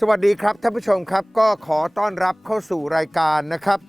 สวัสดีครับท่านผู้ชมครับก็ขอต้อนรับเข้าสู่รายการนะครับ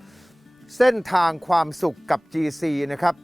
เส้นทางความสุขกับ GC นะครับ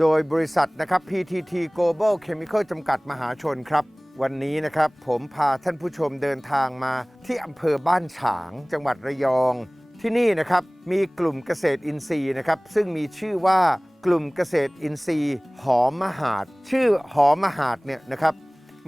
โดยบริษัทนะครับ PTT Global Chemical จำกัดมหาชนครับ วันนี้นะครับผมพาท่านผู้ชมเดินทางมาที่อำเภอบ้านฉาง จังหวัดระยอง ที่นี่นะครับมีกลุ่มเกษตรอินทรีย์นะครับซึ่งมีชื่อว่ากลุ่มเกษตรอินทรีย์ หอมมหาด ชื่อหอมมหาดเนี่ยนะครับ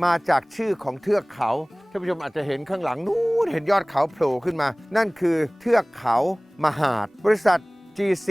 มาจากชื่อของเทือกเขา ท่านผู้ชมอาจจะเห็นข้างหลังนู้นเห็นยอดเขาโผล่ขึ้นมา นั่นคือเทือกเขามหาด บริษัท GC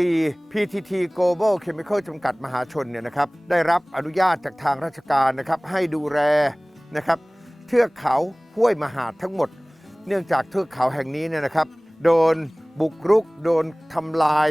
PTT Global Chemical จำกัดมหาชนเนี่ยนะครับได้รับอนุญาตจากทางราชการนะครับให้ดูแลนะครับเทือกเขาห้วยมหาดทั้งหมด เนื่องจากเทือกเขาแห่งนี้เนี่ยนะครับ โดนบุกรุก โดนทำลาย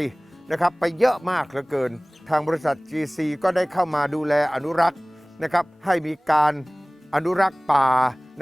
นะครับไปเยอะมากเหลือเกิน ทางบริษัท GC ก็ได้เข้ามาดูแลอนุรักษ์นะครับให้มีการอนุรักษ์ป่า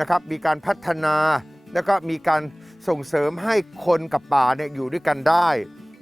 นะครับมีการพัฒนาแล้วก็มีการส่งเสริมให้คนกับป่าเนี่ยอยู่ด้วยกันได้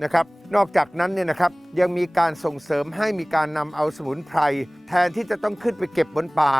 นะครับนอกจากนั้นเนี่ยนะครับยังมีการส่งเสริมให้มีการนำเอาสมุนไพรแทนที่จะต้องขึ้นไปเก็บบนป่า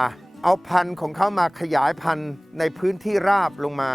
เอาพันธุ์ของเขามาขยายพันธุ์ในพื้นที่ราบลงมา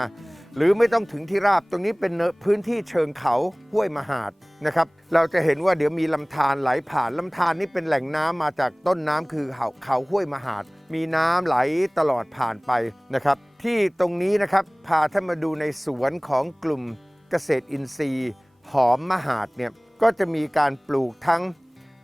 หรือไม่ต้องถึงที่ราบตรงนี้เป็นพื้นที่เชิงเขาห้วยมหาดนะครับเราจะเห็นว่าเดี๋ยวมีลำธารไหลผ่านลำธารนี่เป็นแหล่งน้ำมาจากต้นน้ำคือเขาเขาห้วยมหาด มีน้ำไหลตลอดผ่านไปนะครับที่ตรงนี้นะครับพาท่านมาดูในสวนของกลุ่มเกษตรอินทรีย์ หอมมหาดเนี่ยก็จะมีการปลูกทั้ง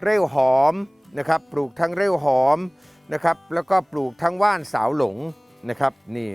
เร่วหอมนะครับปลูกทั้งเร่วหอมนะครับแล้วก็ปลูกทั้งว่านสาวหลงนะครับนี่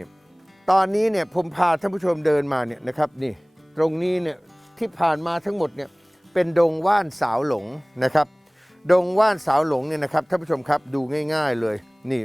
ตอนนี้เนี่ยผมพาท่านผู้ชมเดินมาเนี่ยนะครับนี่ตรงนี้เนี่ยที่ผ่านมาทั้งหมดเนี่ยเป็นดงว่านสาวหลงนะครับ ดงว่านสาวหลงเนี่ยนะครับท่านผู้ชมครับดูง่าย ๆเลยนี่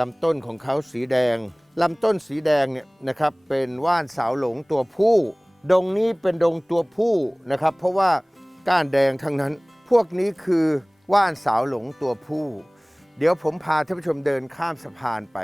ลำต้นของเขาสีแดงลำต้นสีแดงเนี่ยนะครับเป็นว่านสาวหลงตัวผู้ ดงนี้เป็นดงตัวผู้นะครับ เพราะว่าก้านแดงทั้งนั้น พวกนี้คือว่านสาวหลงตัวผู้ เดี๋ยวผมพาท่านผู้ชมเดินข้ามสะพานไป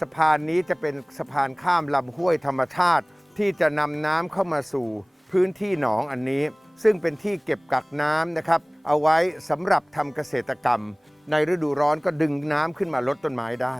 สะพานนี้จะเป็นสะพานข้ามลำห้วยธรรมชาติ ที่จะนำน้ำเข้ามาสู่พื้นที่หนองอันนี้ ซึ่งเป็นที่เก็บกักน้ำนะครับ เอาไว้สำหรับทำเกษตรกรรม ในฤดูร้อนก็ดึงน้ำขึ้นมาลดต้นไม้ได้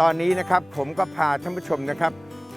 ตอนนี้นะครับผมก็พาท่านผู้ชมนะครับ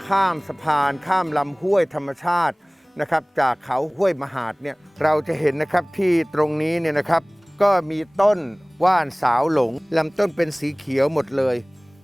ข้ามสะพานข้ามลำห้วยธรรมชาติ นะครับจากเขาห้วยมหาดเนี่ยเราจะเห็นนะครับที่ตรงนี้เนี่ยนะครับ ก็มีต้นว่านสาวหลงลำต้นเป็นสีเขียวหมดเลย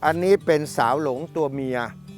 อันนี้เป็นสาวหลงตัวเมีย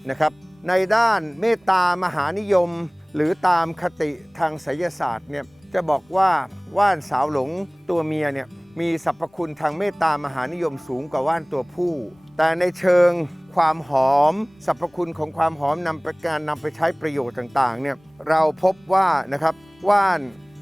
นะครับ ในด้านเมตตามหานิยม หรือตามคติทางไสยศาสตร์เนี่ยจะบอกว่าว่านสาวหลงตัวเมียเนี่ยมีสรรพคุณทางเมตตามหานิยมสูงกว่าว่านตัวผู้ แต่ในเชิงความหอมสรรพคุณของความหอมนำไปการนำไปใช้ประโยชน์ต่างๆเนี่ย เราพบว่านะครับว่าน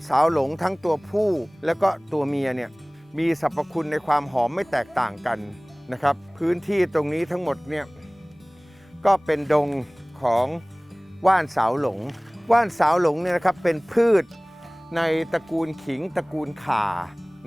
สาวหลงทั้งตัวผู้และก็ตัวเมียเนี่ยมีสรรพคุณในความหอมไม่แตกต่างกันนะครับ พื้นที่ตรงนี้ทั้งหมดเนี่ยก็เป็นดงของว่านสาวหลง ว่านสาวหลงเนี่ยนะครับเป็นพืชในตระกูลขิงตระกูลข่า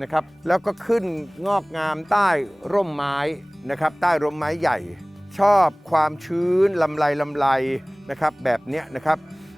นะครับ แล้วก็ขึ้นงอกงามใต้ร่มไม้นะครับ ใต้ร่มไม้ใหญ่ ชอบความชื้นลำไรลำไรนะครับ แบบเนี้ยนะครับ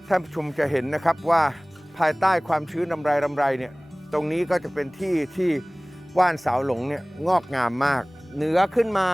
ท่านผู้ชมจะเห็นนะครับว่าภายใต้ความชื้นลำไรลำไรเนี่ยตรงนี้ก็จะเป็นที่ที่ว่านสาวหลงเนี่ยงอกงามมาก เหนือขึ้นมา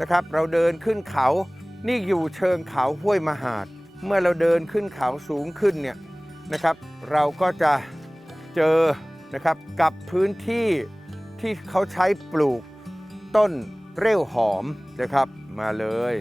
นะครับ เราเดินขึ้นเขานี่อยู่เชิงเขาห้วยมหาด เมื่อเราเดินขึ้นเขาสูงขึ้นเนี่ยนะครับ เราก็จะเจอนะครับกับพื้นที่ที่เขาใช้ปลูกต้นเร่วหอมนะครับมาเลย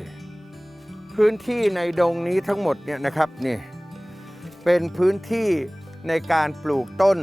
พื้นที่ในดงนี้ทั้งหมดเนี่ยนะครับนี่ เป็นพื้นที่ในการปลูกต้น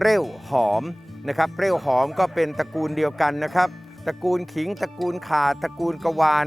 เร่วหอมนะครับ เร่วหอมก็เป็นตระกูลเดียวกันนะครับ ตระกูลขิง ตระกูลข่าตระกูลกวาน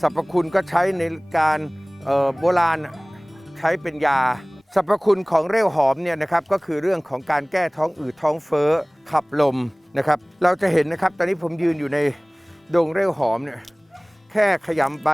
สรรพคุณก็ใช้ในการโบราณใช้เป็นยาสรรพคุณของเร่วหอมเนี่ยนะครับก็คือเรื่องของการแก้ท้องอืดท้องเฟ้อขับลมนะครับ เราจะเห็นนะครับ ตอนนี้ผมยืนอยู่ในดงเร่วหอมเนี่ยแค่ขยำใบ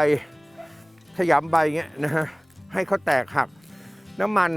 ขยำใบเงี้ยนะฮะให้เขาแตกหัก น้ำมัน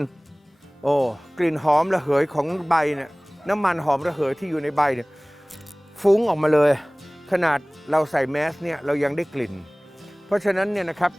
โอ้กลิ่นหอมระเหยของใบเนี่ยน้ำมันหอมระเหยที่อยู่ในใบเนี่ยฟุ้งออกมาเลย ขนาดเราใส่แมสเนี่ยเรายังได้กลิ่น เพราะฉะนั้นเนี่ยนะครับ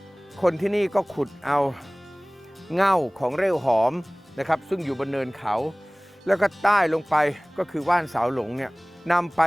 คนที่นี่ก็ขุดเอาเง่าของเร่วหอมนะครับ ซึ่งอยู่บนเนินเขา แล้วก็ใต้ลงไปก็คือว่านสาวหลงเนี่ยนำไป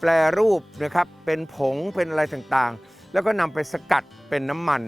แปรรูปนะครับเป็นผงเป็นอะไรต่างๆ แล้วก็นำไปสกัดเป็นน้ำมัน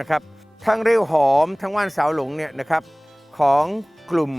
นะครับ ทั้งเรียวหอมทั้งว่านสาวหลงเนี่ยนะครับของกลุ่ม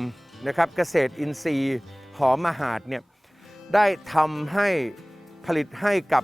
นะครับเกษตรอินทรีย์หอมมหาดเนี่ยได้ทำให้ผลิตให้กับ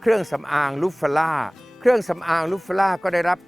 เครื่องสำอางลูฟล่าเครื่องสำอางลูฟล่าก็ได้รับ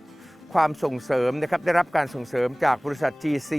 ความส่งเสริมนะครับได้รับการส่งเสริมจากบริษัท GC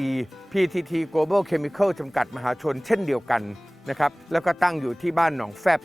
PTT Global Chemical จำกัดมหาชนเช่นเดียวกันนะครับแล้วก็ตั้งอยู่ที่บ้านหนองแฟบ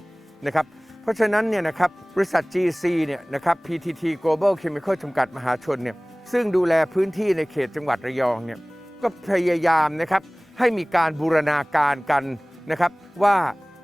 นะครับเพราะฉะนั้นเนี่ยนะครับบริษัท GC เนี่ยนะครับ PTT Global Chemical จำกัดมหาชนเนี่ย ซึ่งดูแลพื้นที่ในเขตจังหวัดระยองเนี่ยก็พยายามนะครับให้มีการบูรณาการกันนะครับ ว่า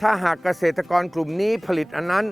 ถ้าหากเกษตรกรกลุ่มนี้ผลิตอันนั้น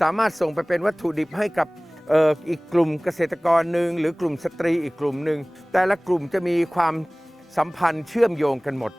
สามารถส่งไปเป็นวัตถุดิบให้กับอ,อ,อีกกลุ่มเกษตรกรหนึ่งหรือกลุ่มสตรีอีกกลุ่มหนึ่งแต่ละกลุ่มจะมีความสัมพันธ์เชื่อมโยงกันหมด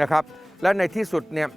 นะครับ และในที่สุดเนี่ย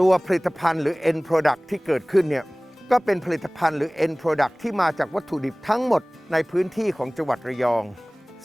ตัวผลิตภัณฑ์หรือ end product ที่เกิดขึ้นเนี่ยก็เป็นผลิตภัณฑ์หรือ end product ที่มาจากวัตถุดิบทั้งหมดในพื้นที่ของจังหวัดระยอง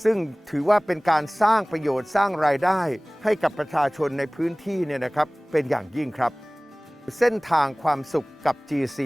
ซึ่งถือว่าเป็นการสร้างประโยชน์สร้างรายได้ให้กับประชาชนในพื้นที่เนี่ยนะครับเป็นอย่างยิ่งครับ เส้นทางความสุขกับ GC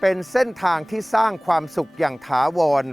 เป็นเส้นทางที่สร้างความสุขอย่างถาวร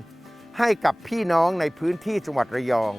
ให้กับพี่น้องในพื้นที่จังหวัดระยอง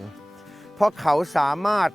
เพราะเขาสามารถ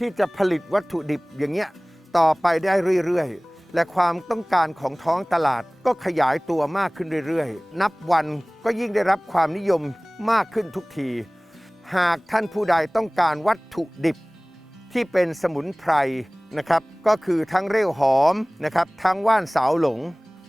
ที่จะผลิตวัตถุดิบอย่างเงี้ยต่อไปได้เรื่อยๆ และความต้องการของท้องตลาดก็ขยายตัวมากขึ้นเรื่อยๆ นับวันก็ยิ่งได้รับความนิยมมากขึ้นทุกที หากท่านผู้ใดต้องการวัตถุดิบที่เป็นสมุนไพรนะครับ ก็คือทั้งเร่วหอมนะครับทั้งว่านสาวหลง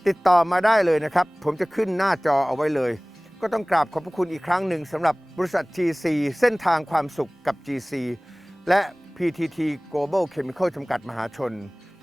ติดต่อมาได้เลยนะครับ ผมจะขึ้นหน้าจอเอาไว้เลย ก็ต้องกราบขอบพระคุณอีกครั้งหนึ่งสำหรับบริษัท GC เส้นทางความสุขกับ GC และ PTT Global Chemical จำกัดมหาชน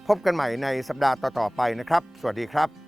พบกันใหม่ในสัปดาห์ต่อ ๆ ไปนะครับ สวัสดีครับ